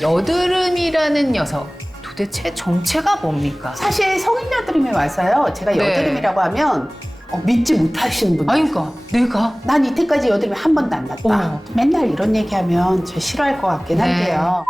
여드름이라는 녀석 도대체 정체가 뭡니까? 사실 성인 여드름에 와서요. 제가 네. 여드름이라고 하면 어, 믿지 못하시는 분들. 아니 그러니까 내가 난 이때까지 여드름이 한 번도 안 났다. 어머. 맨날 이런 얘기하면 저 싫어할 것 같긴 네. 한데요.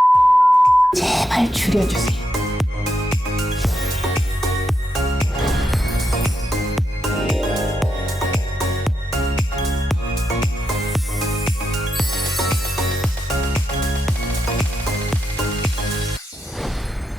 제발 줄여주세요.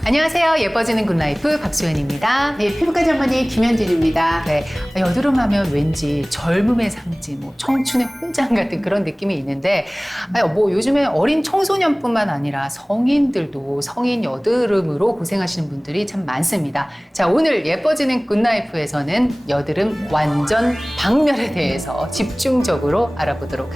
안녕하세요 예뻐지는 굿라이프 박수현입니다. 네, 피부과 전문의 김현진입니다. 네, 여드름 하면 왠지 젊음의 상징, 뭐 청춘의 훈장 같은 그런 느낌이 있는데, 아니, 뭐 요즘에 어린 청소년뿐만 아니라 성인들도 성인 여드름으로 고생하시는 분들이 참 많습니다. 자, 오늘 예뻐지는 굿나이프에서는 여드름 완전 박멸에 대해서 집중적으로 알아보도록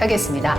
하겠습니다.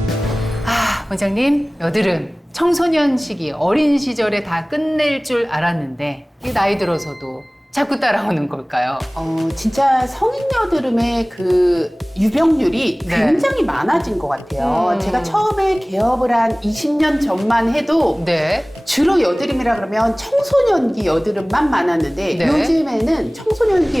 아, 원장님, 여드름. 청소년 시기, 어린 시절에 다 끝낼 줄 알았는데, 이 나이 들어서도 자꾸 따라오는 걸까요? 어, 진짜 성인 여드름의 그 유병률이 네. 굉장히 많아진 것 같아요. 음. 제가 처음에 개업을 한 20년 전만 해도 네. 주로 여드름이라 그러면 청소년기 여드름만 많았는데 네. 요즘에는 청소년기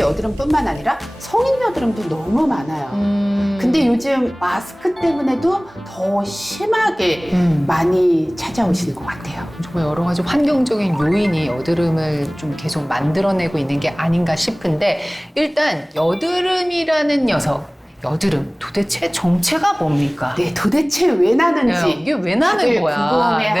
여드름뿐만 아니라 성인 여드름도 너무 많아요. 음. 근데 요즘 마스크 때문에도 더 심하게 음. 많이 찾아오시는 것 같아요. 정말 여러 가지 환경적인 요인이 여드름을 좀 계속 만들어내고 있는 게 아닌가 싶은데 일단 여드름이라는 녀석 여드름 도대체 정체가 뭡니까? 네, 도대체 왜 나는지 야, 이게 왜 나는 다들 거야? 궁금해 네.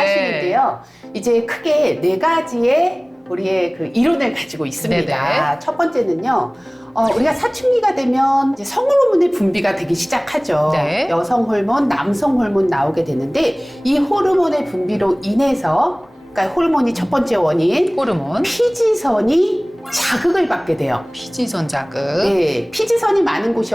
하시는데요. 이제 크게 네 가지의 우리의 그 이론을 가지고 있습니다. 네네. 첫 번째는요. 어, 우리가 사춘기가 되면 이제 성호르몬의 분비가 되기 시작하죠. 네. 여성 호르몬, 남성 호르몬 나오게 되는데 이 호르몬의 분비로 인해서 그러니까 호르몬이 첫 번째 원인 호르몬, 피지선이 자극을 받게 돼요. 피지선 자극. 네, 피지선이 많은 곳이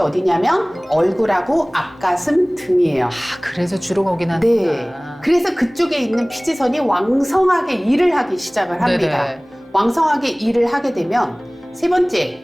어디냐면 얼굴하고 앞가슴 등이에요. 아, 그래서 주로 거긴 네. 하는구나. 그래서 그쪽에 있는 피지선이 왕성하게 일을 하기 시작을 합니다. 네네. 왕성하게 일을 하게 되면 세 번째,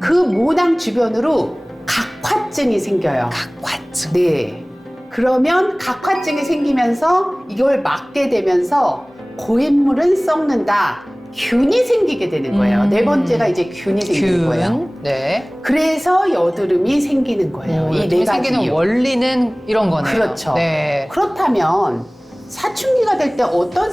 그 모낭 주변으로 각화증이 생겨요. 각화증. 네. 그러면 각화증이 생기면서 이걸 막게 되면서 고인물은 썩는다. 균이 생기게 되는 거예요. 음. 네 번째가 이제 균이 생기는 거예요. 균. 네. 그래서 여드름이 생기는 거예요. 음, 이네 가지 생기는 이유. 원리는 이런 거네요. 그렇죠. 네. 그렇다면 사춘기가 될 때 어떤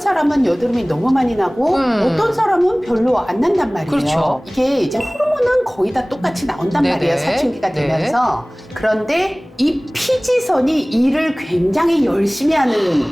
사람은 여드름이 너무 많이 나고 음. 어떤 사람은 별로 안 난단 말이에요. 그렇죠. 이게 이제 호르몬은 거의 다 똑같이 나온단 네네. 말이에요. 사춘기가 네. 되면서. 그런데 이 피지선이 일을 굉장히 열심히 하는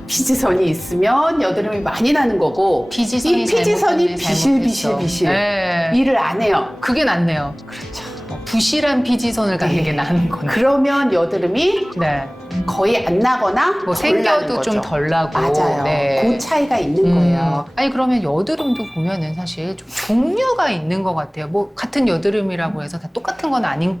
피지선이 있으면 여드름이 많이 나는 거고 피지선이 이 피지선이 잘못됐네, 비실비실 잘못됐어. 비실 네. 일을 안 해요. 그게 낫네요. 그렇죠. 어, 부실한 피지선을 갖는 네. 게 나은 거네. 그러면 여드름이 네. 거의 안 나거나 뭐 생겨도 좀. 덜 나고. 맞아요. 네. 그 차이가 있는 음. 거예요. 아니 그러면 여드름도 보면은 사실 좀 종류가 있는 것 같아요. 뭐 같은 여드름이라고 해서 다 똑같은 건 아닌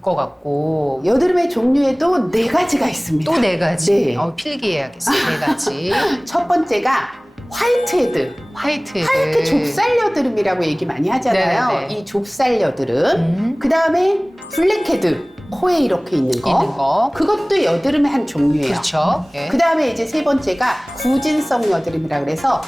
것 같고 여드름의 종류에도 네 가지가 있습니다. 또 네 가지. 네. 어, 필기해야겠어. 네 가지. 첫 번째가 화이트 헤드. 화이트. 하얗게 좁쌀 여드름이라고 얘기 많이 하잖아요. 네, 네. 이 좁쌀 여드름. 음, 그 다음에 블랙헤드. 코에 이렇게 있는 거. 있는 거. 그것도 여드름의 한 종류예요. 그렇죠. 예. 그 다음에 이제 세 번째가 구진성 여드름이라 그래서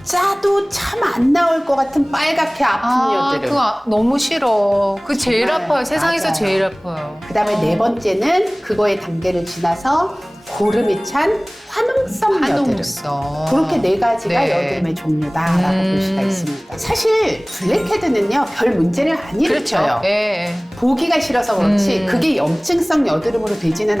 짜도 참 안 나올 것 같은 빨갛게 아픈 아, 여드름. 그거 아- 너무 싫어. 그 제일 정말 아파요. 세상에서 맞아요. 제일 아파요. 그 다음에 어. 네 번째는 그거의 단계를 지나서 고름이 찬 화농성 여드름. 한옥성. 그렇게 네 가지가 네. 여드름의 종류다라고 음. 볼 수가 있습니다. 사실 블랙헤드는요 별 문제를 안 그렇죠. 일으켜요. 예. 보기가 싫어서 그렇지 음. 그게 염증성 여드름으로 되지는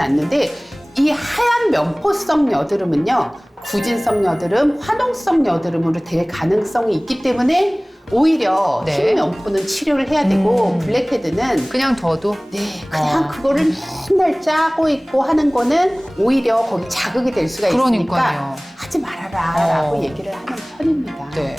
않는데 이 하얀 면포성 여드름은요 구진성 여드름, 화농성 여드름으로 될 가능성이 있기 때문에 오히려 네. 흰 면포는 치료를 해야 되고 음. 블랙헤드는 그냥 둬도 네, 그냥 어. 그거를 맨날 짜고 있고 하는 거는 오히려 거기 자극이 될 수가 있으니까 그러니까요. 하지 말아라라고 어. 얘기를 하는 편입니다. 네.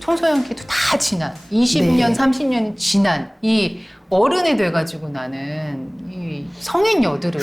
청소년기도 다 지난 20년, 네. 30년이 지난 이 어른이 돼가지고 나는 이 성인 여드름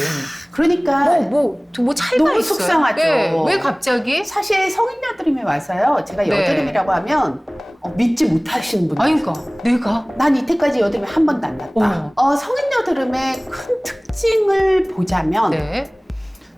그러니까 뭐뭐 뭐 차이가 너무 있어요. 속상하죠. 네. 왜 갑자기? 사실 성인 여드름에 와서요. 제가 네. 여드름이라고 하면 어, 믿지 못하시는 분들. 아니 그러니까 내가 난 이때까지 여드름이 한 번도 안 났다. 어, 성인 여드름의 큰 특징을 보자면 네.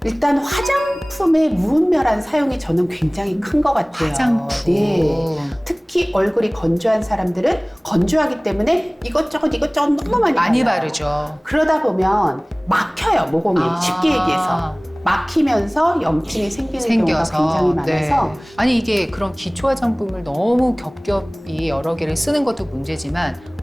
일단 화장품의 무분별한 사용이 저는 굉장히 큰 것 같아요. 화장품. 네. 특히 얼굴이 건조한 사람들은 건조하기 때문에 이것저것 이것저것 너무 많이 많이 발라요. 바르죠. 그러다 보면 막혀요 모공이 아. 쉽게 얘기해서 막히면서 염증이 생기는 경우가 굉장히 많아서 네. 아니 이게 그런 기초 화장품을 너무 겹겹이 여러 개를 쓰는 것도 문제지만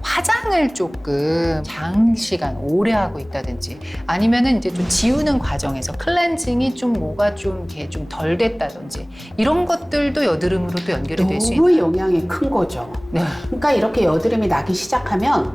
화장을 조금 장시간 오래 하고 있다든지 아니면은 이제 좀 지우는 과정에서 클렌징이 좀 뭐가 좀 이렇게 좀 덜 됐다든지 이런 것들도 여드름으로 또 연결이 될 수 있는. 너무 영향이 큰 거죠. 네. 그러니까 이렇게 여드름이 나기 시작하면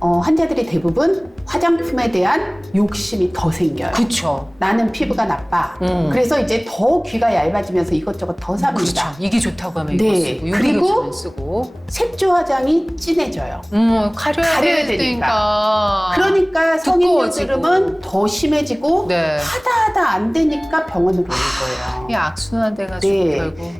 어, 환자들이 대부분 화장품에 대한 욕심이 더 생겨요. 그렇죠. 나는 피부가 나빠. 음. 그래서 이제 더 귀가 얇아지면서 이것저것 더 삽니다. 그렇죠. 이게 좋다고 하면 네. 이거 쓰고 그리고 유리교수는 쓰고. 색조 화장이 진해져요. 음, 가려야, 가려야 되니까. 그러니까 성인 두꺼워지고. 여드름은 더 심해지고 네. 하다 하다 안 되니까 병원으로 오는 거예요. 이 악순환 돼가지고 네. 결국.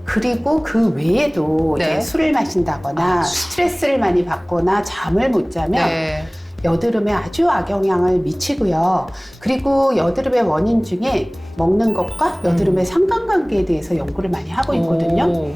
그리고 그 외에도 네. 이제 술을 마신다거나 아, 스트레스를 많이 받거나 잠을 못 자면 네. 여드름에 아주 악영향을 미치고요. 그리고 여드름의 원인 중에 먹는 것과 여드름의 상관관계에 대해서 연구를 많이 하고 있거든요. 음. 오,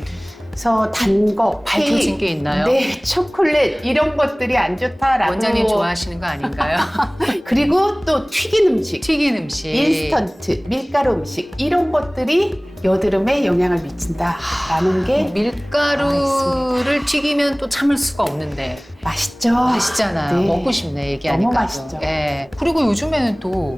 그래서 단 거, 밝혀진 케이크, 게 있나요? 네, 초콜릿 이런 것들이 안 좋다라고. 원장님 좋아하시는 거 아닌가요? 그리고 또 튀긴 음식, 튀긴 음식. 인스턴트, 밀가루 음식 이런 것들이 여드름에 영향을 미친다라는 게 밀가루를 튀기면 또 참을 수가 없는데 맛있죠. 맛있잖아요. 네. 먹고 싶네 얘기하니까. 너무 맛있죠. 예. 그리고 요즘에는 또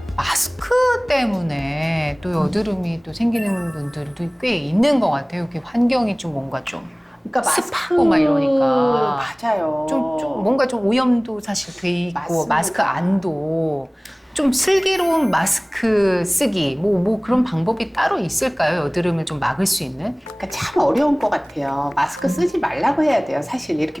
마스크 때문에 또 여드름이 또 생기는 분들도 꽤 있는 것 같아요. 이렇게 환경이 좀 뭔가 좀 그러니까 습하고 막 이러니까. 맞아요. 좀, 좀 뭔가 좀 오염도 사실 돼 있고 맞습니다. 마스크 안도 좀 슬기로운 마스크 쓰기 뭐 뭐 그런 방법이 따로 있을까요? 여드름을 좀 막을 수 있는? 그러니까 참 어려운 것 같아요. 마스크 쓰지 말라고 해야 돼요. 사실 이렇게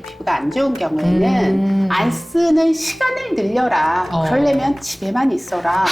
피부가 안 좋은 경우에는 음. 안 쓰는 시간을 늘려라. 어. 그러려면 집에만 있어라.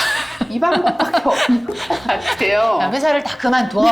이 방법밖에 없는 것 같아요. 야, 회사를 다 그만둬.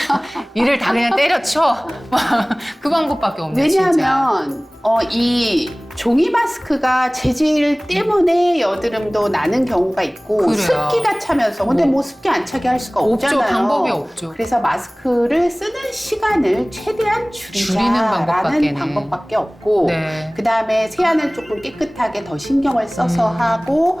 일을 다 그냥 때려쳐. 그 방법밖에 없네. 진짜. 왜냐하면 어, 이 종이 마스크가 재질 때문에 여드름도 나는 경우가 있고 그래요. 습기가 차면서 근데 뭐. 뭐 습기 안 차게 할 수가 없죠. 없잖아요. 방법이 없죠. 그래서 마스크를 쓰는 시간을 최대한 줄이는 줄이자라는 방법밖에는. 방법밖에 없고 네. 그 다음에 세안을 조금 깨끗하게 더 신경을 써서 음. 하고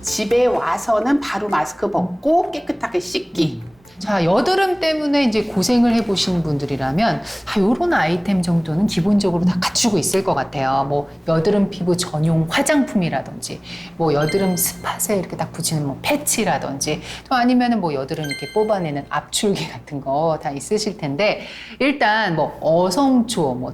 집에 와서는 바로 마스크 벗고 깨끗하게 씻기. 자, 여드름 때문에 이제 고생을 해보신 분들이라면, 아, 요런 아이템 정도는 기본적으로 다 갖추고 있을 것 같아요. 뭐, 여드름 피부 전용 화장품이라든지, 뭐, 여드름 스팟에 이렇게 딱 붙이는 뭐, 패치라든지, 또 아니면은 뭐, 여드름 이렇게 뽑아내는 압출기 같은 거 다 있으실 텐데, 일단 뭐, 어성초, 뭐,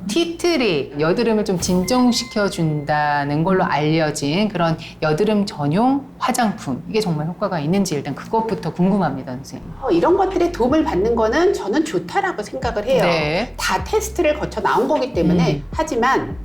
티트리, 여드름을 좀 진정시켜준다는 걸로 알려진 그런 여드름 전용 화장품. 이게 정말 효과가 있는지 일단 그것부터 궁금합니다, 선생님. 어, 이런 것들에 도움을 받는 거는 저는 좋다라고 생각을 해요. 네. 다 테스트를 거쳐 나온 거기 때문에 음. 하지만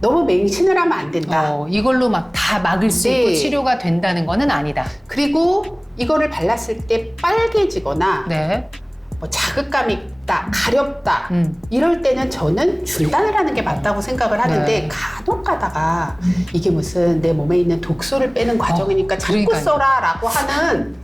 너무 맹신을 하면 안 된다. 어, 이걸로 막 다 막을 수 네. 있고 치료가 된다는 거는 아니다. 그리고 이거를 발랐을 때 빨개지거나 네. 뭐 자극감이 있다, 가렵다 음. 이럴 때는 저는 중단을 하는 게 맞다고 생각을 하는데 네. 간혹 가다가 이게 무슨 내 몸에 있는 독소를 빼는 과정이니까 자꾸 그러니까요. 써라라고 하는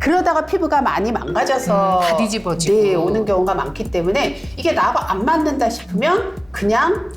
그러다가 피부가 많이 망가져서 음, 다 뒤집어지고. 네, 오는 경우가 많기 때문에 이게 나하고 안 맞는다 싶으면 그냥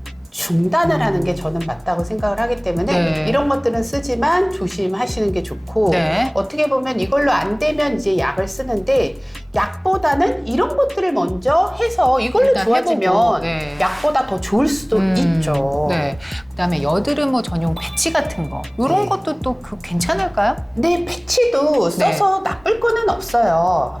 중단을 하는 게 저는 맞다고 생각을 하기 때문에 네. 이런 것들은 쓰지만 조심하시는 게 좋고 네. 어떻게 보면 이걸로 안 되면 이제 약을 쓰는데 약보다는 이런 것들을 먼저 해서 이걸로 일단 좋아지면 해보고, 네. 약보다 더 좋을 수도 음, 있죠. 네. 그다음에 여드름 뭐 전용 패치 같은 거 이런 네. 것도 또 그 괜찮을까요? 근데 패치도 네. 써서 나쁠 거는 없어요.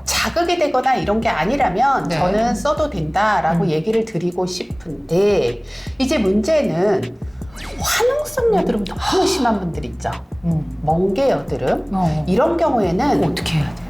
자극이 되거나 이런 게 아니라면 네. 저는 써도 된다라고 음. 얘기를 드리고 싶은데 이제 문제는 화농성 여드름 너무 심한 분들 있죠. 음. 멍게 여드름 어. 이런 경우에는 어떻게 해야 돼?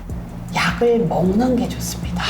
약을 먹는 게 좋습니다.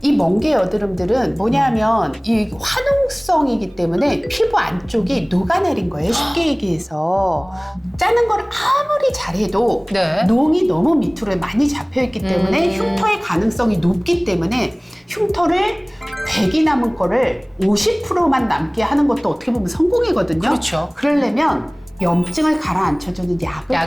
이 멍게 여드름들은 뭐냐면 이 화농성이기 때문에 피부 안쪽이 녹아내린 거예요. 쉽게 얘기해서 짜는 걸 아무리 잘해도 네. 농이 너무 밑으로 많이 잡혀 있기 때문에 음. 흉터의 가능성이 높기 때문에 흉터를 100이 남은 거를 50%만 남게 하는 것도 어떻게 보면 성공이거든요. 그렇죠. 그러려면 염증을 가라앉혀주는 약을, 약을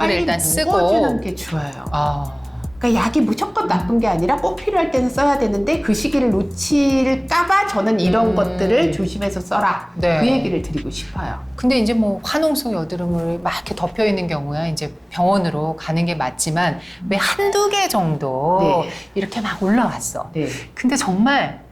빨리 일단 쓰고. 먹어주는 게 좋아요. 아. 그러니까 약이 무조건 나쁜 게 아니라 꼭 필요할 때는 써야 되는데 그 시기를 놓칠까봐 저는 이런 음. 것들을 조심해서 써라. 네. 그 얘기를 드리고 싶어요. 근데 이제 뭐 화농성 여드름을 막 이렇게 덮여 있는 경우야 이제 병원으로 가는 게 맞지만 왜 한두 개 정도 네. 이렇게 막 올라왔어. 네. 근데 정말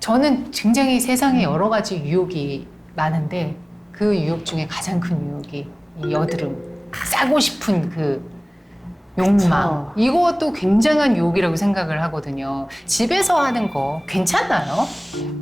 저는 굉장히 세상에 여러 가지 유혹이 많은데 그 유혹 중에 가장 큰 유혹이 이 여드름 싸고 싶은 그 욕망. 이것도 굉장한 유혹이라고 생각을 하거든요. 집에서 하는 거 괜찮나요?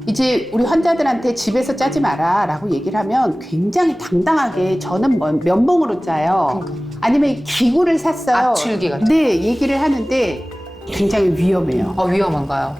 이제 우리 환자들한테 집에서 짜지 마라 라고 얘기를 하면 굉장히 당당하게 저는 뭐 면봉으로 짜요. 아니면 기구를 샀어요. 압출기 같은 네, 얘기를 하는데 굉장히 위험해요. 어, 위험한가요?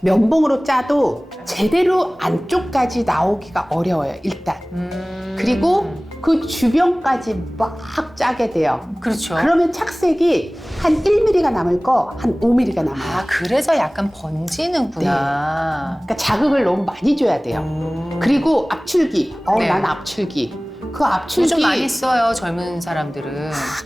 면봉으로 짜도 제대로 안쪽까지 나오기가 어려워요, 일단. 음. 그리고 그 주변까지 막 짜게 돼요. 그렇죠. 그러면 착색이 한 1mm가 남을 거 한 5mm가 남아요. 아 그래서 약간 번지는구나. 그러니까 자극을 너무 많이 줘야 돼요. 음. 그리고 압출기. 어, 네. 난 압출기. 그 압출기. 요즘 많이 써요 젊은 사람들은. 아,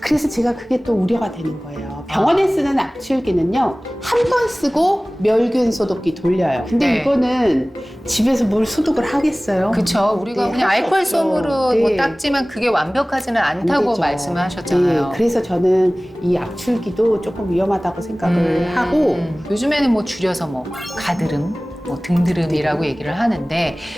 그래서 제가 그게 또 우려가 되는 거예요. 병원에 쓰는 압출기는요, 한 번 쓰고 멸균 소독기 돌려요. 근데 네. 이거는 집에서 뭘 소독을 하겠어요? 그쵸. 우리가 네, 그냥 할수 알코올 없죠. 솜으로 뭐 네. 닦지만 그게 완벽하지는 안 않다고 되죠. 말씀을 하셨잖아요. 네, 그래서 저는 이 압출기도 조금 위험하다고 생각을 음, 하고 요즘에는 뭐 줄여서 뭐 가드름, 뭐 등드름이라고 얘기를 하는데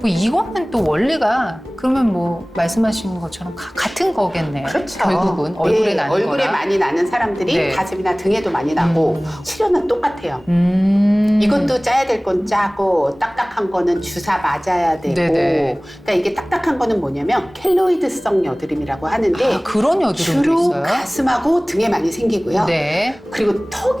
뭐 이거는 또 원리가 그러면 뭐 말씀하신 것처럼 가- 같은 거겠네요. 그렇죠. 결국은 얼굴에 네, 나는 얼굴에 거랑. 많이 나는 사람들이 네. 가슴이나 등에도 많이 나고 음. 치료는 똑같아요. 음. 이것도 짜야 될 건 짜고 딱딱한 거는 주사 맞아야 되고 네네. 그러니까 이게 딱딱한 거는 뭐냐면 켈로이드성 여드름이라고 하는데 아, 그런 여드름도 주로 있어요. 가슴하고 등에 많이 생기고요. 네. 그리고 턱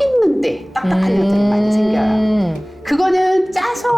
있는데 딱딱한 여드름 많이 생겨요. 음. 그거는 짜서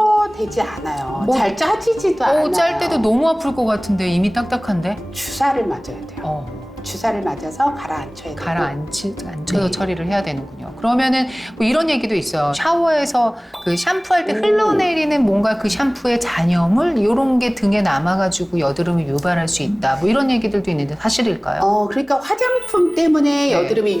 되지 않아요. 뭐- 잘 짜지지도 않아요. 오, 짤 때도 너무 아플 것 같은데 이미 딱딱한데. 주사를 맞아야 돼요. 어. 주사를 맞아서 가라앉혀야 돼요. 가라앉히 앉혀서 네. 처리를 해야 되는군요. 그러면은 뭐 이런 얘기도 있어요. 샤워에서 그 샴푸할 때 음. 흘러내리는 뭔가 그 샴푸의 잔여물 이런 게 등에 남아가지고 여드름을 유발할 수 있다. 뭐 이런 얘기들도 있는데 사실일까요? 어, 그러니까 화장품 때문에 네. 여드름이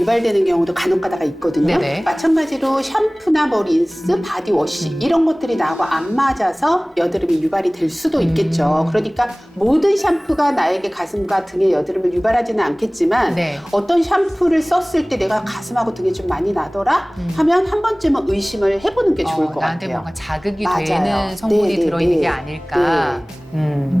유발되는 경우도 간혹가다가 있거든요. 네네. 마찬가지로 샴푸나 뭐 린스, 바디워시 음. 이런 것들이 나하고 안 맞아서 여드름이 유발이 될 수도 음. 있겠죠. 그러니까 모든 샴푸가 나에게 가슴과 등에 여드름을 유발하지는 않 겠지만 네. 어떤 샴푸를 썼을 때 내가 가슴하고 등에 좀 많이 나더라 음. 하면 한 번쯤은 의심을 해보는 게 좋을 어, 것 나한테 같아요. 뭔가 자극이 맞아요. 되는 성분이 네, 네, 들어있는 네. 게 아닐까. 음.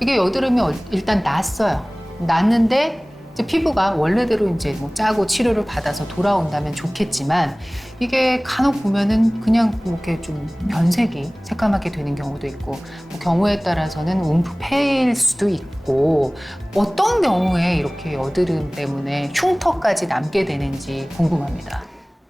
이게 여드름이 어- 일단 났어요. 났는데 이제 피부가 원래대로 이제 뭐 짜고 치료를 받아서 돌아온다면 좋겠지만 이게 간혹 보면은 그냥 뭐 이렇게 좀 변색이 새까맣게 되는 경우도 있고 뭐 경우에 따라서는 움푹패일 수도 있고 어떤 경우에 이렇게 여드름 때문에 흉터까지 남게 되는지 궁금합니다.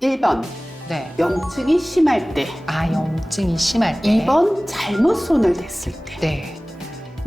1번 네. 염증이 심할 때 아 염증이 심할 때. 2번 잘못 손을 댔을 때 네.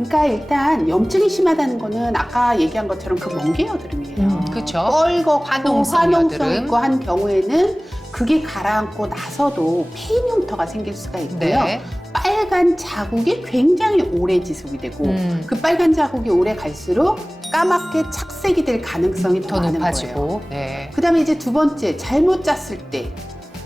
그러니까 일단 염증이 심하다는 거는 아까 얘기한 것처럼 그 멍게 여드름이에요. 음, 그쵸. 뻘겋고 화농성 화농성 여드름. 있고 한 경우에는 그게 가라앉고 나서도 페인 흉터가 생길 수가 있고요. 네. 빨간 자국이 굉장히 오래 지속이 되고 음, 그 빨간 자국이 오래 갈수록 까맣게 착색이 될 가능성이 더, 더 많은 거예요. 높아지고. 네. 그다음에 이제 두 번째 잘못 짰을 때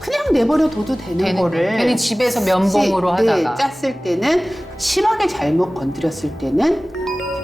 그냥 내버려 둬도 되는, 되는 거를 괜히 집에서 면봉으로 네, 하다가. 짰을 때는 심하게 잘못 건드렸을 때는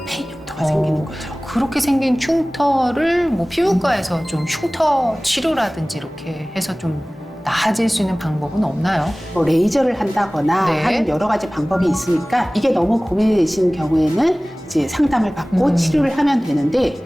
페인 흉터가 어. 생기는 거죠. 그렇게 생긴 흉터를 뭐 피부과에서 좀 흉터 치료라든지 이렇게 해서 좀 나아질 수 있는 방법은 없나요? 뭐 레이저를 한다거나 네. 하는 여러 가지 방법이 있으니까 이게 너무 고민이 되시는 경우에는 이제 상담을 받고 음. 치료를 하면 되는데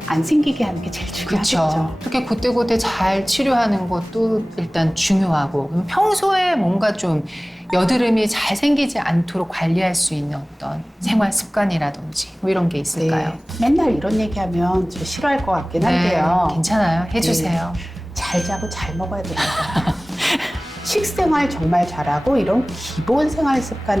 안 생기게 하는 게 제일 중요하죠. 그렇게 그때그때 잘 치료하는 것도 일단 중요하고 그럼 평소에 뭔가 좀 여드름이 잘 생기지 않도록 관리할 수 있는 어떤 생활 습관이라든지 뭐 이런 게 있을까요? 네. 맨날 이런 얘기하면 저 싫어할 것 같긴 한데요. 네, 괜찮아요. 해주세요. 잘 자고 잘 먹어야 됩니다. 식생활 정말 잘하고 이런 기본 생활 습관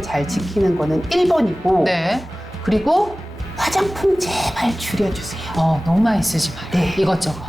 잘 지키는 거는 1번이고 네. 그리고 화장품 제발 줄여주세요. 어, 너무 많이 쓰지 마요. 네. 이것저것.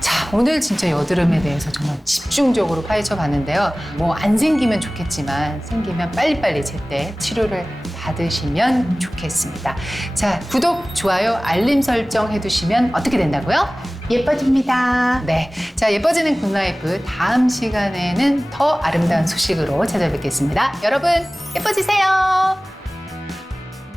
자, 오늘 진짜 여드름에 대해서 정말 집중적으로 파헤쳐 봤는데요. 뭐 안 생기면 좋겠지만 생기면 빨리빨리 제때 치료를 받으시면 좋겠습니다. 자, 구독, 좋아요, 알림 설정 해두시면 어떻게 된다고요? 예뻐집니다. 네. 자, 예뻐지는 굿라이프 다음 시간에는 더 아름다운 소식으로 찾아뵙겠습니다. 여러분, 예뻐지세요.